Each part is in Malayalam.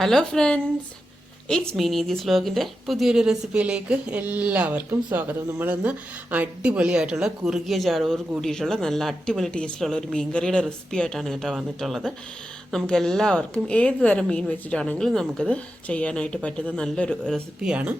Hello friends it's me Neethi's വ്ലോഗിന്റെ പുതിയൊരു റെസിപ്പിയിലേക്ക് എല്ലാവർക്കും സ്വാഗതം. നമ്മളിന്ന് അടിപൊളിയായിട്ടുള്ള കുറുകിയ ചാടോട് കൂടിയിട്ടുള്ള നല്ല അടിപൊളി ടേസ്റ്റിലുള്ള ഒരു മീൻകറിയുടെ റെസിപ്പി ആയിട്ടാണ് കേട്ടോ വന്നിട്ടുള്ളത്. നമുക്ക് എല്ലാവർക്കും ഏത് തരം മീൻ വെച്ചിട്ടാണെങ്കിലും നമുക്കത് ചെയ്യാനായിട്ട് പറ്റുന്ന നല്ലൊരു റെസിപ്പിയാണ്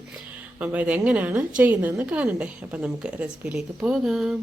അപ്പോൾ ഇതെങ്ങനെയാണ് ചെയ്യുന്നതെന്ന് കാണണ്ടേ? അപ്പം നമുക്ക് റെസിപ്പിയിലേക്ക് പോകാം.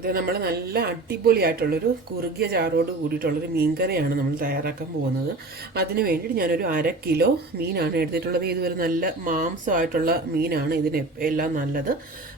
അപ്പോൾ നമ്മൾ നല്ല അടിപൊളിയായിട്ടുള്ളൊരു കുറുകിയ ചാറോട് കൂടിയിട്ടുള്ളൊരു മീൻകറിയാണ് നമ്മൾ തയ്യാറാക്കാൻ പോകുന്നത്. അതിന് വേണ്ടിയിട്ട് ഞാനൊരു അര കിലോ മീനാണ് എടുത്തിട്ടുള്ളത്. ഇതുവരെ നല്ല മാംസമായിട്ടുള്ള മീനാണ് ഇതിന് എല്ലാം നല്ലത്.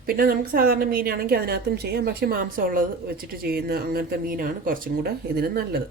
പിന്നെ നമുക്ക് സാധാരണ മീനാണെങ്കിൽ അതിനകത്തും ചെയ്യാം. പക്ഷേ മാംസമുള്ളത് വെച്ചിട്ട് ചെയ്യുന്ന അങ്ങനത്തെ മീനാണ് കുറച്ചും കൂടെ ഇതിന് നല്ലത്.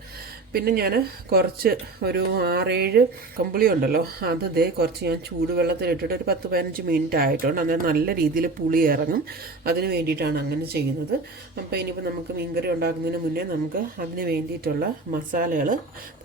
പിന്നെ ഞാൻ കുറച്ച് ഒരു ആറേഴ് കമ്പിളി ഉണ്ടല്ലോ അത് ദേ കുറച്ച് ഞാൻ ചൂടുവെള്ളത്തിൽ ഇട്ടിട്ട് ഒരു പത്ത് പതിനഞ്ച് മിനിറ്റ് ആയിട്ടുണ്ട് അന്നേരം നല്ല രീതിയിൽ പുളി ഇറങ്ങും. അതിന് വേണ്ടിയിട്ടാണ് അങ്ങനെ ചെയ്യുന്നത്. അപ്പോൾ ഇനിയിപ്പോൾ നമുക്ക് മീൻകറി ഉണ്ടാക്കുന്നതിന് മുന്നേ നമുക്ക് അതിന് വേണ്ടിയിട്ടുള്ള മസാലകൾ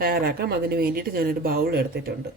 തയ്യാറാക്കാം. അതിന് വേണ്ടിയിട്ട് ഞാനൊരു ബൗൾ എടുത്തിട്ടുണ്ട്.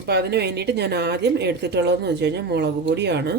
അപ്പോൾ അതിന് വേണ്ടിയിട്ട് ഞാൻ ആദ്യം എടുത്തിട്ടുള്ളതെന്ന് വെച്ച് കഴിഞ്ഞാൽ മുളക് പൊടിയാണ്.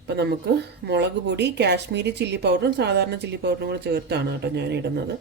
അപ്പോൾ നമുക്ക് മുളക് പൊടി കാശ്മീരി ചില്ലി പൗഡറും സാധാരണ ചില്ലി പൗഡറും കൂടെ ചേർത്താണ് കേട്ടോ ഞാൻ ഇടുന്നത്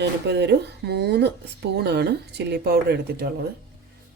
ഞാനിപ്പോൾ ഇതൊരു മൂന്ന് സ്പൂണാണ് ചില്ലി പൗഡർ എടുത്തിട്ടുള്ളത്.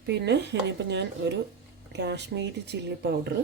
പിന്നെ ഇനിയിപ്പോൾ ഞാൻ ഒരു കാശ്മീരി ചില്ലി പൗഡർ.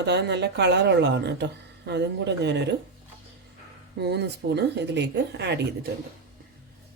അതായത് നല്ല കളറുള്ളതാണ് കേട്ടോ. അതും കൂടെ ഞാനൊരു മൂന്ന് സ്പൂണ് ഇതിലേക്ക് ആഡ് ചെയ്തിട്ടുണ്ട്.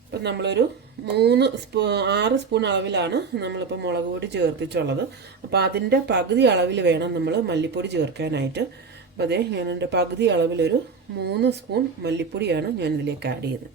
ഇപ്പം നമ്മളൊരു മൂന്ന് സ്പൂ ആറ് സ്പൂൺ അളവിലാണ് നമ്മളിപ്പോൾ മുളക് പൊടി ചേർത്തിട്ടുള്ളത്. അപ്പോൾ അതിന്റെ പകുതി അളവിൽ വേണം നമ്മൾ മല്ലിപ്പൊടി ചേർക്കാനായിട്ട്. അപ്പോൾ അതേ ഞാൻ എന്റെ പകുതി അളവിലൊരു മൂന്ന് സ്പൂൺ മല്ലിപ്പൊടിയാണ് ഞാൻ ഇതിലേക്ക് ആഡ് ചെയ്തത്.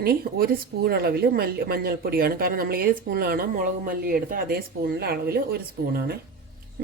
ഇനി ഒരു സ്പൂൺ അളവിൽ മല്ലി മഞ്ഞൾപ്പൊടിയാണ്. കാരണം നമ്മൾ ഏത് സ്പൂണിലാണോ മുളക് മല്ലി എടുത്ത് അതേ സ്പൂണിലെ അളവിൽ ഒരു സ്പൂണാണ്.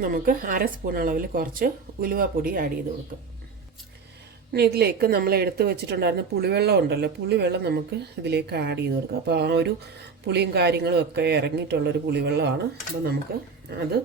നമുക്ക് അര സ്പൂൺ അളവിൽ കുറച്ച് ഉലുവപ്പൊടി ആഡ് ചെയ്ത് കൊടുക്കും. ഇനി ഇതിലേക്ക് നമ്മൾ എടുത്ത് വെച്ചിട്ടുണ്ടായിരുന്ന പുളിവെള്ളം ഉണ്ടല്ലോ പുളിവെള്ളം നമുക്ക് ഇതിലേക്ക് ആഡ് ചെയ്ത് കൊടുക്കാം. അപ്പോൾ ആ ഒരു പുളിയും കാര്യങ്ങളും ഒക്കെ ഇറങ്ങിയിട്ടുള്ളൊരു പുളിവെള്ളമാണ്. അപ്പോൾ നമുക്ക് അത്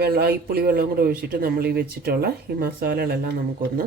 വെള്ളം ഈ പുളിവെള്ളം കൂടെ ഒഴിച്ചിട്ട് നമ്മൾ ഈ വെച്ചിട്ടുള്ള ഈ മസാലകളെല്ലാം നമുക്കൊന്ന്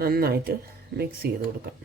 നന്നായിട്ട് മിക്സ് ചെയ്ത് കൊടുക്കാം.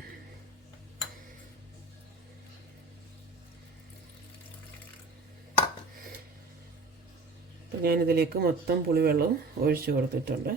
അപ്പം ഞാനിതിലേക്ക് മൊത്തം പുളിവെള്ളവും ഒഴിച്ചു കൊടുത്തിട്ടുണ്ട്.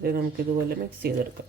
ഇത് നമുക്കിതുപോലെ മിക്സ് ചെയ്തെടുക്കാം.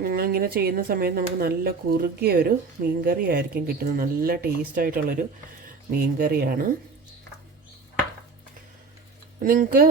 നിങ്ങളിങ്ങനെ ചെയ്യുന്ന സമയത്ത് നമുക്ക് നല്ല കുറുകിയ ഒരു മീൻകറി ആയിരിക്കും കിട്ടുന്നത്. നല്ല ടേസ്റ്റ് ആയിട്ടുള്ളൊരു മീൻകറിയാണ്. നിങ്ങൾക്ക്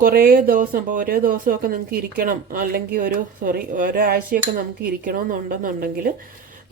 കുറേ ദിവസം ഇപ്പോൾ ഓരോ ദിവസമൊക്കെ നിങ്ങൾക്ക് ഇരിക്കണം. അല്ലെങ്കിൽ ഒരു സോറി ഒരാഴ്ചയൊക്കെ നമുക്ക് ഇരിക്കണമെന്നുണ്ടെന്നുണ്ടെങ്കിൽ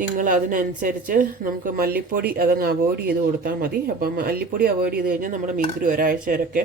നിങ്ങൾ അതിനനുസരിച്ച് നമുക്ക് മല്ലിപ്പൊടി അതങ്ങ് അവോയ്ഡ് ചെയ്ത് കൊടുത്താൽ മതി. അപ്പം മല്ലിപ്പൊടി അവോയ്ഡ് ചെയ്ത് കഴിഞ്ഞാൽ നമ്മുടെ മീൻകറി ഒരാഴ്ച വരെയൊക്കെ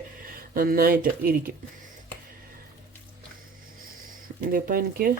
നന്നായിട്ട് ഇരിക്കും. ഇതിപ്പോൾ എനിക്ക്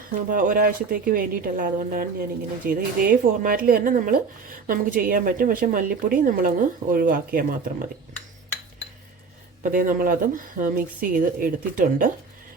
ഒരാഴ്ചത്തേക്ക് വേണ്ടിയിട്ടല്ല. അതുകൊണ്ടാണ് ഞാൻ ഇങ്ങനെ ചെയ്തത്. ഇതേ ഫോർമാറ്റിൽ തന്നെ നമ്മൾ നമുക്ക് ചെയ്യാൻ പറ്റും. പക്ഷെ മല്ലിപ്പൊടി നമ്മളങ്ങ് ഒഴിവാക്കിയാൽ മാത്രം മതി. നമ്മൾ നമ്മളതും മിക്സ് ചെയ്ത് എടുത്തിട്ടുണ്ട്.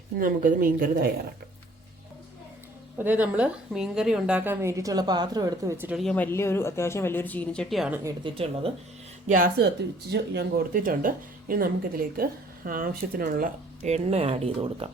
ഇനി നമുക്കത് മീൻകറി തയ്യാറാക്കാം. അതേ നമ്മൾ മീൻകറി ഉണ്ടാക്കാൻ വേണ്ടിയിട്ടുള്ള പാത്രം എടുത്ത് വെച്ചിട്ടുണ്ട്. ഞാൻ വലിയൊരു അത്യാവശ്യം വലിയൊരു ചീനിച്ചട്ടിയാണ് എടുത്തിട്ടുള്ളത്. ഗ്യാസ് കത്തിച്ച് ഞാൻ കൊടുത്തിട്ടുണ്ട്. ഇനി നമുക്കിതിലേക്ക് ആവശ്യത്തിനുള്ള എണ്ണ ആഡ് ചെയ്ത് കൊടുക്കാം.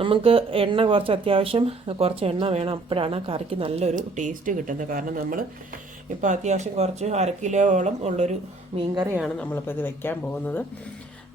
നമുക്ക് എണ്ണ കുറച്ച് അത്യാവശ്യം കുറച്ച് എണ്ണ വേണം. അപ്പോഴാണ് കറിക്ക് നല്ലൊരു ടേസ്റ്റ് കിട്ടുന്നത്. കാരണം നമ്മൾ ഇപ്പോൾ അത്യാവശ്യം കുറച്ച് അര കിലോയോളം ഉള്ളൊരു മീൻ കറിയാണ് നമ്മളിപ്പോൾ ഇത് വെക്കാൻ പോകുന്നത്.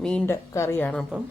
മീനിന്റെ കറിയാണ് അപ്പം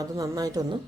അത് നന്നായിട്ടൊന്ന്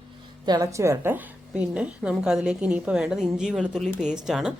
തിളച്ച് വരട്ടെ. പിന്നെ നമുക്കതിലേക്ക് ഇനിയിപ്പോൾ വേണ്ടത് ഇഞ്ചി വെളുത്തുള്ളി പേസ്റ്റാണ്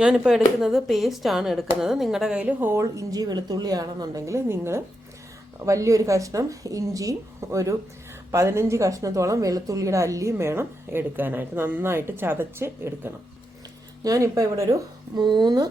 ഞാനിപ്പോൾ എടുക്കുന്നത് പേസ്റ്റാണ് എടുക്കുന്നത്. നിങ്ങളുടെ കയ്യിൽ ഹോൾ ഇഞ്ചി വെളുത്തുള്ളി ആണെന്നുണ്ടെങ്കിൽ നിങ്ങൾ വലിയൊരു കഷ്ണം ഇഞ്ചി ഒരു പതിനഞ്ച് കഷ്ണത്തോളം വെളുത്തുള്ളിയുടെ അല്ലിയും വേണം എടുക്കാനായിട്ട്. നന്നായിട്ട് ചതച്ച് എടുക്കണം. ഞാനിപ്പോൾ ഇവിടെ ഒരു മൂന്ന്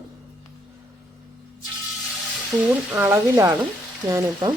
സ്പൂൺ അളവിലാണ് ഞാനിപ്പം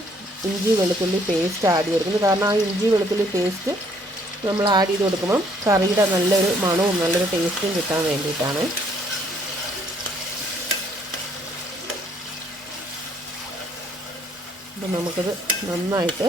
ഇഞ്ചി വെളുത്തുള്ളി പേസ്റ്റ് ആഡ് കൊടുക്കുന്നത് കാരണം ആ ഇഞ്ചി വെളുത്തുള്ളി പേസ്റ്റ് നമ്മൾ ആഡ് ചെയ്ത് കൊടുക്കുമ്പം കറിയുടെ നല്ലൊരു മണവും നല്ലൊരു ടേസ്റ്റും കിട്ടാൻ വേണ്ടിയിട്ടാണ്. അപ്പം നമുക്കത് നന്നായിട്ട്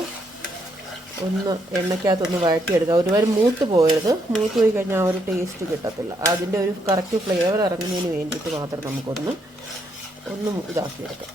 ഒന്ന് എണ്ണയ്ക്കകത്തൊന്ന് വഴറ്റിയെടുക്കുക ഒരുപാട് മൂത്ത് പോയത് മൂത്ത് പോയി കഴിഞ്ഞാൽ ആ ഒരു ടേസ്റ്റ് കിട്ടത്തില്ല. അതിന്റെ ഒരു കറക്റ്റ് ഫ്ലേവർ ഇറങ്ങുന്നതിന് വേണ്ടിയിട്ട് മാത്രം നമുക്കൊന്ന് ഒന്ന് ഇതാക്കിയെടുക്കാം.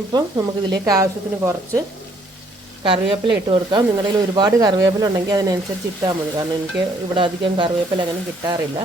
ഇപ്പം നമുക്കിതിലേക്ക് ആവശ്യത്തിന് കുറച്ച് കറിവേപ്പില ഇട്ട് കൊടുക്കാം. നിങ്ങളുടെ കയ്യിൽ ഒരുപാട് കറിവേപ്പില ഉണ്ടെങ്കിൽ അതിനനുസരിച്ച് ഇട്ടാൽ മതി. കാരണം എനിക്ക് ഇവിടെ അധികം കറിവേപ്പില അങ്ങനെ കിട്ടാറില്ല.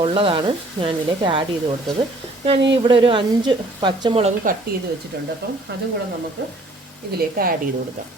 ഉള്ളതാണ് ഞാൻ ഇതിലേക്ക് ആഡ് ചെയ്ത് കൊടുത്തത്. ഞാൻ ഇവിടെ ഒരു അഞ്ച് പച്ചമുളക് കട്ട് ചെയ്ത് വെച്ചിട്ടുണ്ട്. അപ്പം അതും കൂടെ നമുക്ക് ഇതിലേക്ക് ആഡ് ചെയ്ത് കൊടുക്കാം.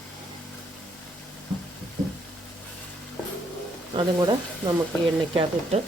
അതും കൂടെ നമുക്ക് എണ്ണയ്ക്കകത്തിട്ട്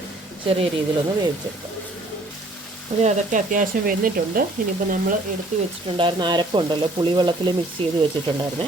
ചെറിയ രീതിയിലൊന്ന് വേവിച്ചെടുക്കാം. അത് അതൊക്കെ അത്യാവശ്യം വെന്നിട്ടുണ്ട് ഇനിയിപ്പോൾ നമ്മൾ എടുത്ത് വെച്ചിട്ടുണ്ടായിരുന്ന അരപ്പുണ്ടല്ലോ പുളിവെള്ളത്തിൽ മിക്സ് ചെയ്ത് വെച്ചിട്ടുണ്ടായിരുന്നേ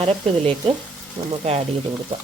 അരപ്പ് ഇതിലേക്ക് നമുക്ക് ആഡ് ചെയ്ത് കൊടുക്കാം.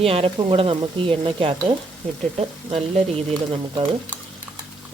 ഈ അരപ്പും കൂടെ നമുക്ക് ഈ എണ്ണയ്ക്കകത്ത് ഇട്ടിട്ട് നല്ല രീതിയിൽ നമുക്കത്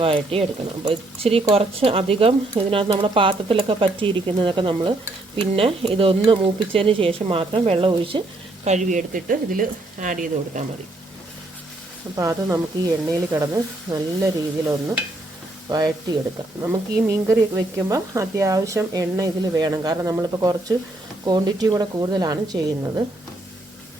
വഴറ്റി എടുക്കണം അപ്പോൾ ഇച്ചിരി കുറച്ച് അധികം ഇതിനകത്ത് നമ്മുടെ പാത്രത്തിലൊക്കെ പറ്റിയിരിക്കുന്നതൊക്കെ നമ്മൾ പിന്നെ ഇതൊന്ന് മൂപ്പിച്ചതിന് ശേഷം മാത്രം വെള്ളം ഒഴിച്ച് കഴുകിയെടുത്തിട്ട് ഇതിൽ ആഡ് ചെയ്ത് കൊടുത്താൽ മതി. അപ്പോൾ അത് നമുക്ക് ഈ എണ്ണയിൽ കിടന്ന് നല്ല രീതിയിലൊന്ന് വഴറ്റിയെടുക്കാം. നമുക്ക് ഈ മീൻകറി വെക്കുമ്പോൾ അത്യാവശ്യം എണ്ണ ഇതിൽ വേണം. കാരണം നമ്മളിപ്പോൾ കുറച്ച് ക്വാണ്ടിറ്റി കൂടെ കൂടുതലാണ് ചെയ്യുന്നത്.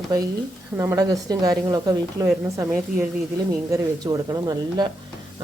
അപ്പോൾ ഈ നമ്മുടെ ഗസ്റ്റും കാര്യങ്ങളൊക്കെ വീട്ടിൽ വരുന്ന സമയത്ത് ഈ ഒരു രീതിയിൽ മീൻകറി വെച്ച് കൊടുക്കണം. നല്ല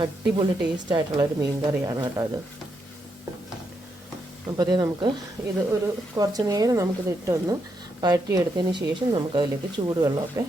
അടിപൊളി ടേസ്റ്റ് ആയിട്ടുള്ള ഒരു മീൻകറിയാണ് കേട്ടോ ഇത്. അപ്പോൾ അതേ നമുക്ക് ഇത് ഒരു കുറച്ച് നേരം നമുക്കിത് ഇട്ടൊന്ന് വഴറ്റിയെടുത്തതിന് ശേഷം നമുക്കതിലേക്ക് ചൂടുവെള്ളമൊക്കെ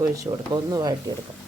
ഒഴിച്ചു കൊടുക്കാം ഒന്ന് വഴറ്റിയെടുക്കാം.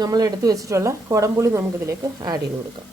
നമ്മൾ എടുത്തു വെച്ചിട്ടുള്ള കുടംപുളി നമുക്കിതിലേക്ക് ആഡ് ചെയ്ത് കൊടുക്കാം.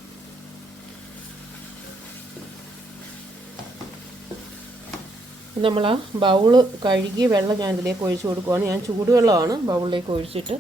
നമ്മൾ ആ ബൗൾ കഴുകിയ വെള്ളം ഞാൻ ഇതിലേക്ക് ഒഴിച്ചു കൊടുക്കുവാണ്. ഞാൻ ചൂടുവെള്ളമാണ് ബൗളിലേക്ക് ഒഴിച്ചിട്ട്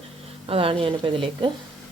അതാണ് ഞാനിപ്പോൾ ഇതിലേക്ക്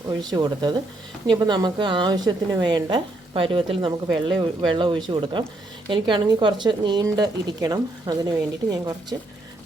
ഒഴിച്ചു കൊടുത്തത്. ഇനിയിപ്പോൾ നമുക്ക് ആവശ്യത്തിന് വേണ്ട പരുവത്തിൽ നമുക്ക് വെള്ളം വെള്ളം ഒഴിച്ചു കൊടുക്കാം. എനിക്കാണെങ്കിൽ കുറച്ച് നീണ്ട് ഇരിക്കണം. അതിന് വേണ്ടിയിട്ട് ഞാൻ കുറച്ച്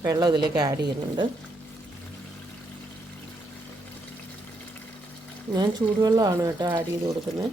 വെള്ളം ഇതിലേക്ക് ആഡ് ചെയ്യുന്നുണ്ട്. ഞാൻ ചൂടുവെള്ളമാണ് കേട്ടോ ആഡ് ചെയ്ത് കൊടുക്കുന്നത്.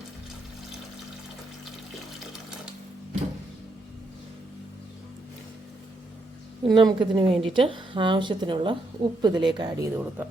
ഇനി നമുക്കിതിന് വേണ്ടിയിട്ട് ആവശ്യത്തിനുള്ള ഉപ്പ് ഇതിലേക്ക് ആഡ് ചെയ്ത് കൊടുക്കാം.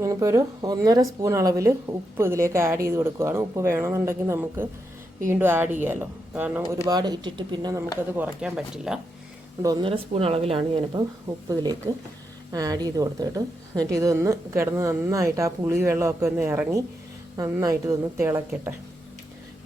ഞാനിപ്പോൾ ഒരു ഒന്നര സ്പൂൺ അളവിൽ ഉപ്പ് ഇതിലേക്ക് ആഡ് ചെയ്ത് കൊടുക്കുകയാണ് ഉപ്പ് വേണമെന്നുണ്ടെങ്കിൽ നമുക്ക് വീണ്ടും ആഡ് ചെയ്യാമല്ലോ കാരണം ഒരുപാട് ഇട്ടിട്ട് പിന്നെ നമുക്കത് കുറയ്ക്കാൻ പറ്റില്ല. അതുകൊണ്ട് ഒന്നര സ്പൂൺ അളവിലാണ് ഞാനിപ്പോൾ ഉപ്പ് ഇതിലേക്ക് ആഡ് ചെയ്ത് കൊടുത്തിട്ട്. എന്നിട്ട് ഇതൊന്ന് കിടന്ന് നന്നായിട്ട് ആ പുളി വെള്ളമൊക്കെ ഒന്ന് ഇറങ്ങി നന്നായിട്ട് ഇതൊന്ന് തിളക്കട്ടെ.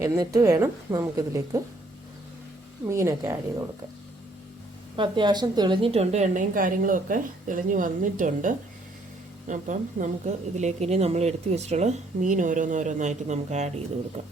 എന്നിട്ട് വേണം നമുക്കിതിലേക്ക് മീനൊക്കെ ആഡ് ചെയ്ത് കൊടുക്കാം അപ്പം അത്യാവശ്യം തെളിഞ്ഞിട്ടുണ്ട് എണ്ണയും കാര്യങ്ങളും ഒക്കെ തെളിഞ്ഞ് വന്നിട്ടുണ്ട്. അപ്പം നമുക്ക് ഇതിലേക്ക് ഇനി നമ്മൾ എടുത്തു വെച്ചിട്ടുള്ള മീൻ ഓരോന്നോരോന്നായിട്ട് നമുക്ക് ആഡ് ചെയ്ത് കൊടുക്കാം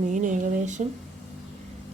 മീൻ ഏകദേശം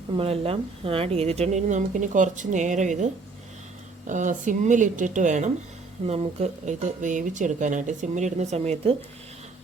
നമ്മളെല്ലാം ആഡ് ചെയ്തിട്ടുണ്ട്. ഇനി നമുക്കിനി കുറച്ച് നേരം ഇത് സിമ്മിലിട്ടിട്ട് വേണം നമുക്ക് ഇത് വേവിച്ചെടുക്കാനായിട്ട്. സിമ്മിലിടുന്ന സമയത്ത്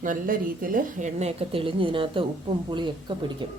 നല്ല രീതിയിൽ എണ്ണയൊക്കെ തെളിഞ്ഞ് ഇതിനകത്ത് ഉപ്പും പുളിയൊക്കെ പിടിക്കും.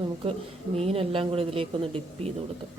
നമുക്ക് മീനെല്ലാം കൂടി ഇതിലേക്കൊന്ന് ഡിപ്പ് ചെയ്ത് കൊടുക്കാം.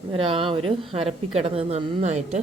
അന്നേരം ആ ഒരു അരപ്പിക്കിടന്നത് നന്നായിട്ട്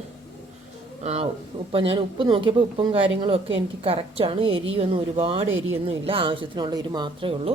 ഉപ്പം ഞാൻ ഉപ്പ് നോക്കിയപ്പോൾ ഉപ്പും കാര്യങ്ങളും ഒക്കെ എനിക്ക് കറക്റ്റാണ് എരിയൊന്നും ഒരുപാട് എരിയൊന്നും ഇല്ല. ആവശ്യത്തിനുള്ള എരി മാത്രമേ ഉള്ളൂ.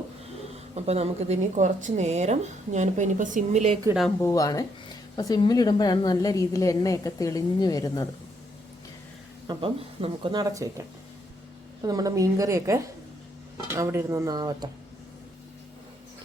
അപ്പോൾ നമുക്കിതിന് കുറച്ച് നേരം ഞാനിപ്പോൾ ഇനിയിപ്പോൾ സിമ്മിലേക്ക് ഇടാൻ പോവുകയാണ് അപ്പോൾ സിമ്മിലിടുമ്പോഴാണ് നല്ല രീതിയിൽ എണ്ണയൊക്കെ തെളിഞ്ഞു വരുന്നത്. അപ്പം നമുക്കൊന്ന് അടച്ചു വയ്ക്കാം അപ്പോൾ നമ്മുടെ മീൻകറിയൊക്കെ അവിടെ ഇരുന്നൊന്ന് ആവട്ടെ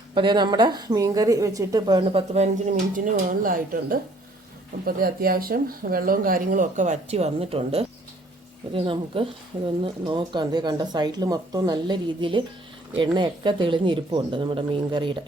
അപ്പോൾ അതേ നമ്മുടെ മീൻകറി വെച്ചിട്ട് പത്ത് പതിനഞ്ചിന് മിനിറ്റിന് മുകളിലായിട്ടുണ്ട്. അപ്പോൾ അത് അത്യാവശ്യം വെള്ളവും കാര്യങ്ങളും ഒക്കെ വറ്റി വന്നിട്ടുണ്ട്. ഇത് നമുക്ക് ഇതൊന്ന് നോക്കാം. അതേ കണ്ട സൈഡിൽ മൊത്തം നല്ല രീതിയിൽ എണ്ണയൊക്കെ തെളിഞ്ഞിരിപ്പുണ്ട് നമ്മുടെ മീൻകറിയുടെ.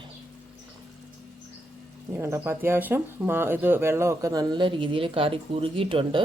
കണ്ട അപ്പോൾ അത്യാവശ്യം മാ ഇത് വെള്ളമൊക്കെ നല്ല രീതിയിൽ കറി കുറുകിയിട്ടുണ്ട്.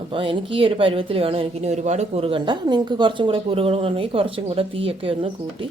അപ്പോൾ എനിക്ക് ഈ ഒരു പരുവത്തിൽ വേണം. എനിക്കിനി ഒരുപാട് കുറുകണ്ട. നിങ്ങൾക്ക് കുറച്ചും കൂടെ കുറുകണമെന്നുണ്ടെങ്കിൽ കുറച്ചും കൂടെ തീയൊക്കെ ഒന്ന് കൂട്ടി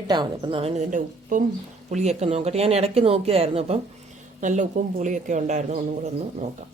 ഇട്ടാൽ മതി. അപ്പം ഞാൻ ഇതിന്റെ ഉപ്പും പുളിയൊക്കെ നോക്കട്ടെ. ഞാൻ ഇടയ്ക്ക് നോക്കിയതായിരുന്നു അപ്പം. നല്ല ഉപ്പും പുളിയൊക്കെ ഉണ്ടായിരുന്നു. ഒന്നും കൂടെ ഒന്ന് നോക്കാം.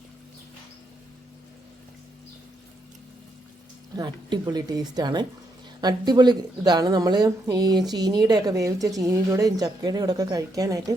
അടിപൊളി ടേസ്റ്റാണ്. അടിപൊളി ഇതാണ്. നമ്മൾ ഈ ചീനിയുടെ ഒക്കെ വേവിച്ച ചീനിയുടെയും ചക്കയുടെ കൂടെ ഒക്കെ കഴിക്കാനായിട്ട്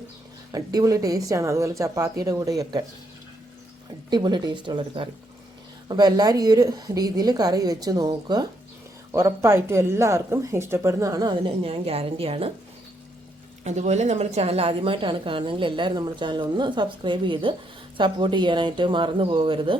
അടിപൊളി ടേസ്റ്റാണ്. അതുപോലെ ചപ്പാത്തിയുടെ കൂടെയൊക്കെ അടിപൊളി ടേസ്റ്റുള്ളൊരു കറി. അപ്പോൾ എല്ലാവരും ഈ ഒരു രീതിയിൽ കറി വെച്ച് നോക്കുക. ഉറപ്പായിട്ടും എല്ലാവർക്കും ഇഷ്ടപ്പെടുന്നതാണ്. അതിന് ഞാൻ ഗ്യാരണ്ടിയാണ്. അതുപോലെ നമ്മുടെ ചാനൽ ആദ്യമായിട്ടാണ് കാണുന്നതെങ്കിൽ എല്ലാവരും നമ്മുടെ ചാനൽ ഒന്ന് സബ്സ്ക്രൈബ് ചെയ്ത് സപ്പോർട്ട് ചെയ്യാനായിട്ട് മറന്നു പോകരുത്.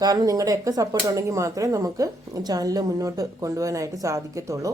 കാരണം നിങ്ങളുടെയൊക്കെ സപ്പോർട്ട് ഉണ്ടെങ്കിൽ മാത്രമേ നമുക്ക് ചാനൽ മുന്നോട്ട് കൊണ്ടുപോകാനായിട്ട് സാധിക്കത്തുള്ളൂ.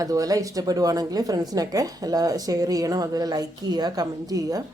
അതുപോലെ ഇഷ്ടപ്പെടുവാണെങ്കിൽ ഫ്രണ്ട്സിനൊക്കെ എല്ലാം ഷെയർ ചെയ്യണം അതുപോലെ ലൈക്ക് ചെയ്യുക കമന്റ് ചെയ്യുക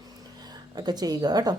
ഒക്കെ ചെയ്യുക കേട്ടോ.